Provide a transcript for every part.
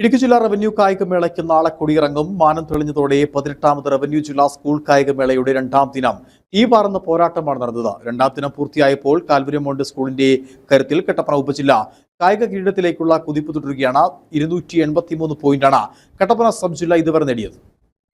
ഇടുക്കി ജില്ലാ റവന്യൂ കായികമേളയ്ക്ക് നാളെ കൊടിയിറങ്ങും. മാനം തെളിഞ്ഞതോടെ പതിനെട്ടാമത് റവന്യൂ ജില്ലാ സ്കൂൾ കായികമേളയുടെ രണ്ടാം ദിനം. ഈ പാർന്ന പോരാട്ടമാണ് നടന്നത്. രണ്ടാം ദിനം പൂർത്തിയായപ്പോൾ കാൽവര്യമോണ്ട് സ്കൂളിന്റെ കരുത്തിൽ കട്ടപ്പന ഉപജില്ല കായിക കിരീടത്തിലേക്കുള്ള കുതിപ്പ് തുടരുകയാണ്. ഇരുന്നൂറ്റി എൺപത്തിമൂന്ന് പോയിന്റാണ് കട്ടപ്പന സബ് ജില്ല ഇതുവരെ നേടിയത്.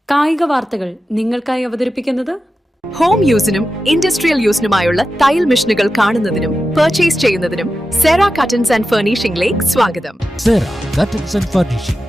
കായിക വാർത്തകൾ നിങ്ങൾക്കായി അവതരിപ്പിക്കുന്നത് ഹോം യൂസിനും ഇൻഡസ്ട്രിയൽ യൂസിനുമായുള്ള തയ്യൽ മെഷീനുകൾ കാണുന്നതിനും പർച്ചേസ് ചെയ്യുന്നതിനും സെറാ കട്ടൻസ് ആൻഡ് ഫർണിഷിംഗിലേക്ക് സ്വാഗതം. Sera curtains and furnishing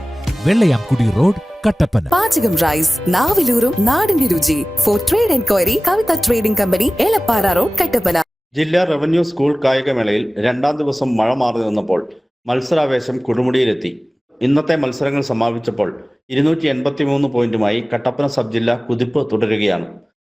Vellayamkudy road Kattappana. പാചകം റൈസ് നാവിലൂറും നാടിന്റെ രുചി. For trade enquiry Kavitha trading company Elappara road Kattappana. ജില്ലാ റവന്യൂ സ്കൂൾ കായികമേളയിൽ രണ്ടാം ദിവസം മഴ മാറി നിന്നപ്പോൾ മത്സരാവേശം കൊടുമുടിയിലെത്തി. ഇന്നത്തെ മത്സരങ്ങൾ സമാപിച്ചപ്പോൾ ഇരുന്നൂറ്റി എൺപത്തി മൂന്ന് പോയിന്റുമായി കട്ടപ്പന സബ് ജില്ല കുതിപ്പ് തുടരുകയാണ്.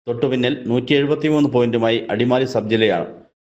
തൊട്ടുപിന്നിൽ നൂറ്റി എഴുപത്തിമൂന്ന് പോയിന്റുമായി അടിമാലി സബ് ജില്ലയാണ്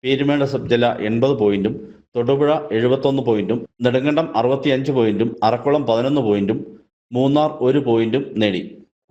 പീരുമേട് സബ് ജില്ല എൺപത് പോയിന്റും തൊടുപുഴ എഴുപത്തൊന്ന് പോയിന്റും നെടുങ്കണ്ടം അറുപത്തിയഞ്ച് പോയിന്റും അറക്കുളം പതിനൊന്ന് പോയിന്റും മൂന്നാർ ഒരു പോയിന്റും നേടി.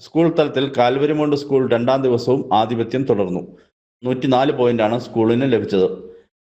സ്കൂൾ തലത്തിൽ കാൽവരിമോണ്ട് സ്കൂൾ രണ്ടാം ദിവസവും ആധിപത്യം തുടർന്നു. നൂറ്റിനാല് പോയിന്റാണ് സ്കൂളിന് ലഭിച്ചത്.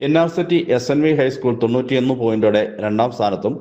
N R city S N V high school തൊണ്ണൂറ്റിയൊന്ന് പോയിന്റോടെ രണ്ടാം സ്ഥാനത്തും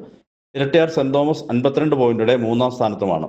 ഇരട്ടിയാർ സെന്റ് തോമസ് അൻപത്തിരണ്ട് പോയിന്റോടെ മൂന്നാം സ്ഥാനത്തുമാണ്.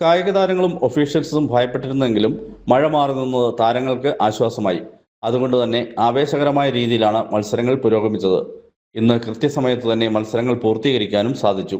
കായിക താരങ്ങളും ഒഫീഷ്യൽസും ഭയപ്പെട്ടിരുന്നെങ്കിലും മഴ മാറി നിന്നത് താരങ്ങൾക്ക് ആശ്വാസമായി. അതുകൊണ്ട് തന്നെ ആവേശകരമായ രീതിയിലാണ് മത്സരങ്ങൾ പുരോഗമിച്ചത്. ഇന്ന് കൃത്യസമയത്ത് തന്നെ മത്സരങ്ങൾ പൂർത്തീകരിക്കാനും സാധിച്ചു.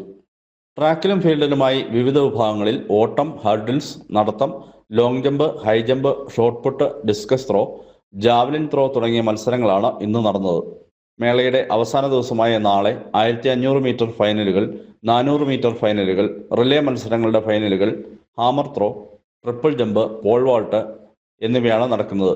ട്രാക്കിലും ഫീൽഡിലുമായി വിവിധ വിഭാഗങ്ങളിൽ ഓട്ടം ഹർഡിൽസ് നടത്തം long jump high jump shot put discus throw javelin throw തുടങ്ങിയ മത്സരങ്ങളാണ് ഇന്ന് നടന്നത്. മേളയുടെ അവസാന ദിവസമായ നാളെ ആയിരത്തി അഞ്ഞൂറ് മീറ്റർ ഫൈനലുകൾ നാനൂറ് മീറ്റർ ഫൈനലുകൾ റിലേ മത്സരങ്ങളുടെ ഫൈനലുകൾ hammer throw triple jump pole vault എന്നിവയാണ് നടക്കുന്നത്.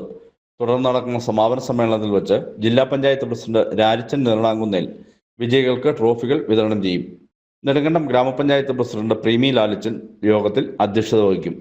തുടർന്ന് നടക്കുന്ന സമാപന സമ്മേളനത്തിൽ വെച്ച് ജില്ലാ പഞ്ചായത്ത് പ്രസിഡന്റ് രാജച്ചൻ നീർണാങ്കുന്നേൽ വിജയികൾക്ക് ട്രോഫികൾ വിതരണം ചെയ്യും. നെടുങ്കണ്ടം ഗ്രാമപഞ്ചായത്ത് പ്രസിഡന്റ് പ്രീമി ലാലിച്ചൻ യോഗത്തിൽ അധ്യക്ഷത വഹിക്കും.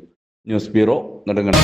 News bureau Nedumkandam.